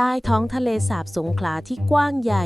ใต้ท้องทะเลสาบสงขลาที่กว้างใหญ่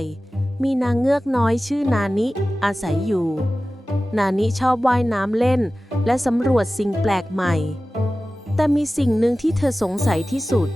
มีนางเงือกน้อยชื่อนานิ อาศัยอยู่ นานิชอบว่ายน้ำเล่น และสำรวจสิ่งแปลกใหม่ แต่มีสิ่งหนึ่งที่เธอสงสัยที่สุด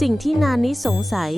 สิ่งที่นานิสงสัย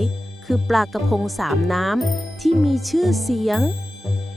คือปลากระพงสามน้ำที่มีชื่อเสียง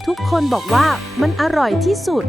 ทุกคนบอกว่ามันอร่อยที่สุด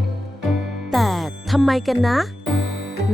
แต่ทำไมกันนะ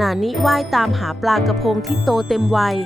นานิว่ายตามหาปลากระพงที่โตเต็มวัย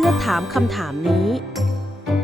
พื่อถามคำถามนี้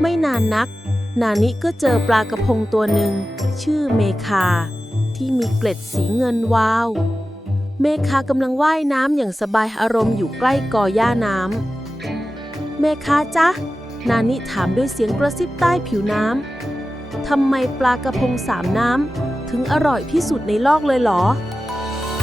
ไม่นานนัก นานิก็เจอปลากระพงตัวหนึ่ง ชื่อเมคา ที่มีเกล็ดสีเงินวาว เมคากำลังว่ายน้ำอย่างสบายอารมณ์อยู่ใกล้กอหญ้าน้ำเมคาจ๊ะ นานิถามด้วยเสียงกระซิบใต้ผิวน้ำทำไมปลากระพงสามน้ำถึงอร่อยที่สุดในโลกเลยเหรอ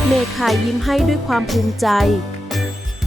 เมคายิ้มให้ด้วยความภูมิใจ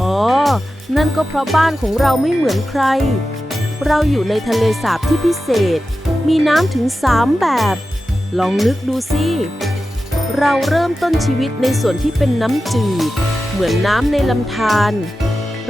อ๋อ นั่นก็เพราะบ้านของเราไม่เหมือนใคร เราอยู่ในทะเลสาบที่พิเศษ มีน้ำถึงสามแบบ ลองนึกดูสิเราเริ่มต้นชีวิตในส่วนที่เป็นน้ำจืด เหมือนน้ำในลำธาร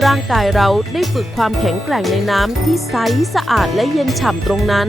ร่างกายเราได้ฝึกความแข็งแกร่งในน้ำที่ใสสะอาดและเย็นฉ่ำตรงนั้น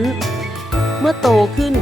เมื่อโตขึ้น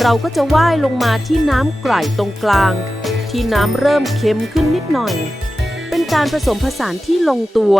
เราก็จะว่ายลงมาที่น้ำไกร่ตรงกลาง ที่น้ำเริ่มเค็มขึ้นนิดหน่อย เป็นการผสมผสานที่ลงตัว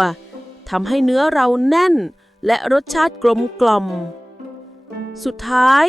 ทำให้เนื้อเราแน่น และรสชาติกลมกล่อม สุดท้าย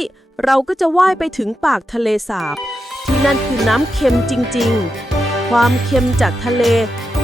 เราก็จะว่ายไปถึงปากทะเลสาบ ที่นั่นคือน้ำเค็มจริง ๆ ความเค็มจากทะเล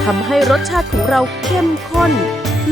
ทำให้รสชาติของเราเข้มข้น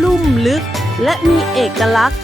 ลุ่มลึก และมีเอกลักษณ์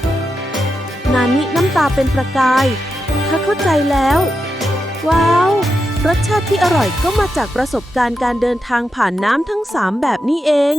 นานิน้ำตาเป็นประกายข้าเข้าใจแล้ว ว้าว รสชาติที่อร่อยก็มาจากประสบการณ์การเดินทางผ่านน้ำทั้งสามแบบนี้เอง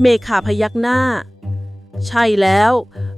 เมคาพยักหน้า ใช่แล้ว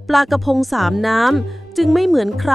ปลากระพงสามน้ำจึงไม่เหมือนใคร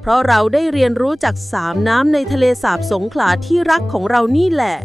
เพราะเราได้เรียนรู้จากสามน้ำในทะเลสาบสงขลาที่รักของเรานี่แหละ